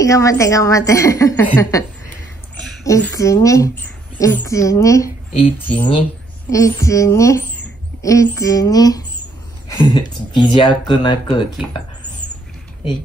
はい、頑張って頑張って。一、二、一、二、12一、二、一、二。微弱な空気がえい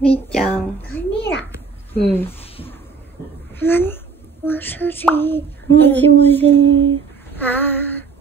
りっちゃん。うん。何？我是谁？もし。もし。啊，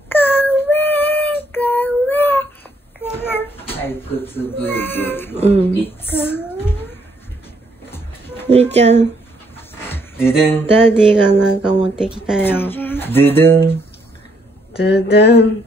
各位各位各位，退屈ブーブーうん。いつりちゃん、ドゥドゥンダディがなん。か持ってきたよ。ドゥドゥンドゥドゥン。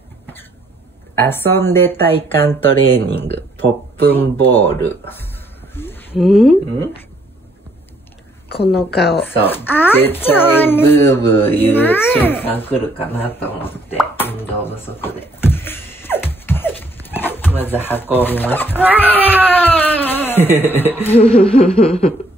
遊ん。で体幹トレーニングポップンボールん。うん。この顔。そう。あ絶対ブーブー言う瞬間来るかなと思って運動不足で。まず箱を見ますか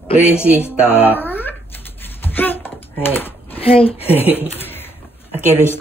嬉しい人。はい。はい。開ける人。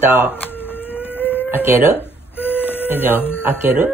開ける？えじゃあ開ける？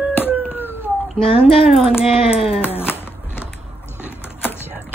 なんだろうね。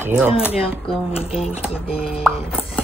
けよう超りょうくんも元気です。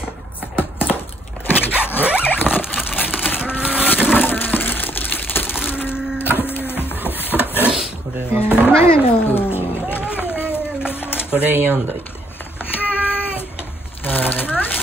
これはなんだろう。これ読んどいてはーい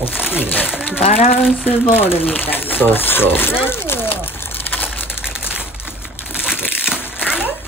大きいねバランスボールみたいな。そうそう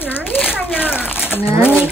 何かな？アン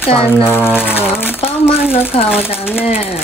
パンマンの顔だね。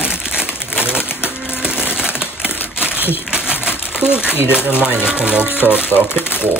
空気入れる前にこの大きさだったら結構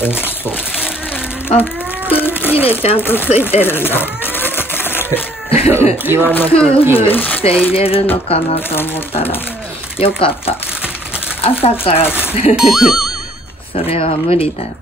大きそうあ、空気でちゃんとついてるんだ。浮き輪の夫空気入して入れるのかなと思ったら、よかった。朝から、それは無理だよ。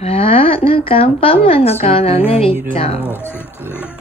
あー、なんかアンパンマンの顔だね、りっちゃん。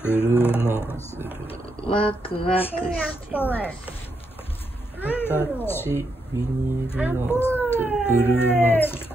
ブルーノーズワクワクして。形ビニールノーズブルーノーズ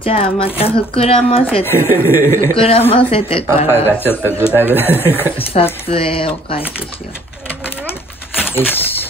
じゃあまた膨らませて、膨らませてかパパがらちょっとグダグダだから撮影を開始しよよし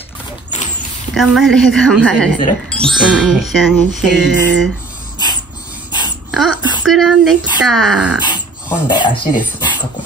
う。頑張れ、頑張れ。一緒にする？うん、一緒にしる。あ、膨らんできた。本来足ですかこ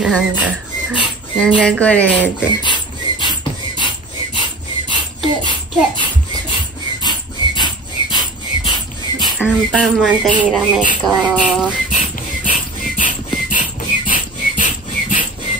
れなんだ。なんだこれって。アンパンマンとにらめっこ。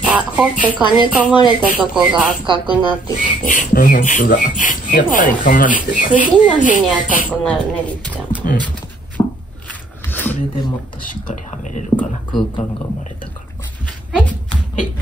あ、ほっぺ蚊に噛まれたとこが赤くなってきてる。うん本当だやっぱり噛まれてる次の日に赤くなるね、りっちゃん。うん。これでもっとしっかりはめれるかな。空間が生まれたからはい。はい。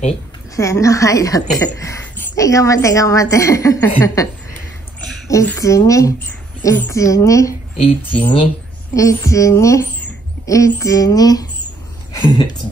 はい。せーの、はい、だって。はい、頑張って、頑張って。一、二、一、二、一二一、二、一、二。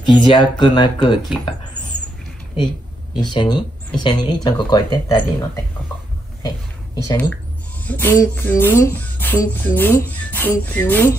微弱な空気が。はい一緒に？一緒に？りーちゃんここ置いて？ダディの手はい一緒に一、二、一、二、一、二。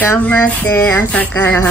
頑張って、朝から。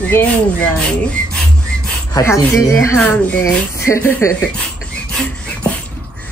現在、8時時半です。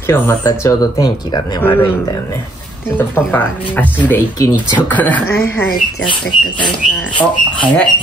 今日またちょうど天気がね悪いんだよね、ちょっとパパ足で一気に行っちゃおうかな。はいはい、行っちゃってください。お早い。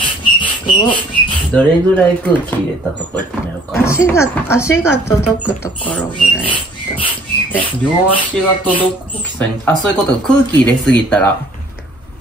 おどれぐらい空気入れたところ止めようかな。足が、足が届くところぐらい。両足が届く大きさに。あそういうことか。空気入れすぎたら。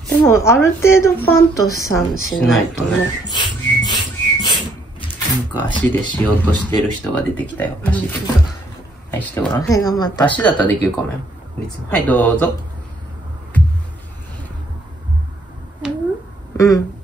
でも、ある程度パンとさんしないとね。なんか足でしようとしてる人が出てきたよ。足で。はいしてごらん。はい、頑張って。足だったらできるかもよはいどうぞ。うん。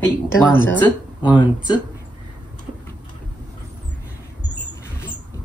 はいワンツー。ワンツー。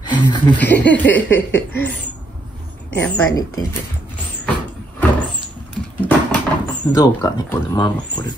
やっぱり手で。どうかね、これ、まあまあ、これ。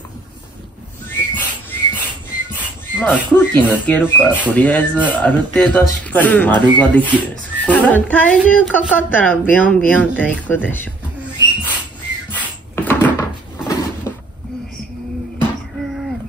まあ、空気抜けるから、とりあえず、ある程度はしっかり丸ができるんですよ。これ多分体重かかったらビヨンビヨンっていくでしょ。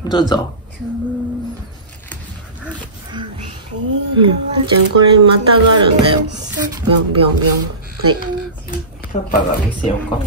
どうぞ。うん。じゃあこれまたがるんだよ。ビヨンビヨンビヨン。はい。パパが見せようか。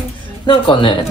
なんかね、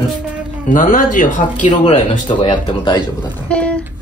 78キロぐらいの人がやっても大丈夫だと思う。へー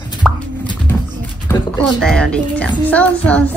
こういうここうだよ、りっちゃん。そうそうそう。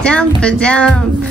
ジャンプ、ジャンプ。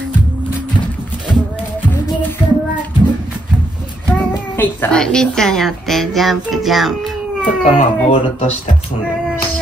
はい、さあ。はい、りっちゃんやって。ジャンプ、ジャンプ。とか、まあ、ボールとして遊んでもいいし。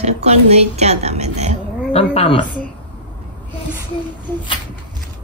それこれ抜いちゃダメだよ。アンパンマン。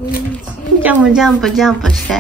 りっちゃんもジャンプ、ジャンプして。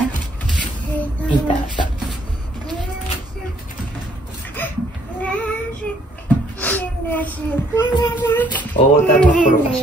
いた。大玉転がし。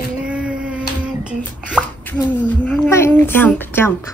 はい、ジャンプ、ジャンプ。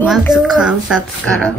まず観察から。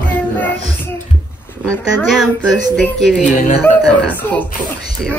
またジャンプできるようになったら報告しよう。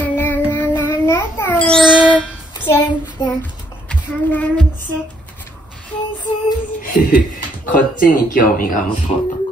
こっちに興味が向こうと。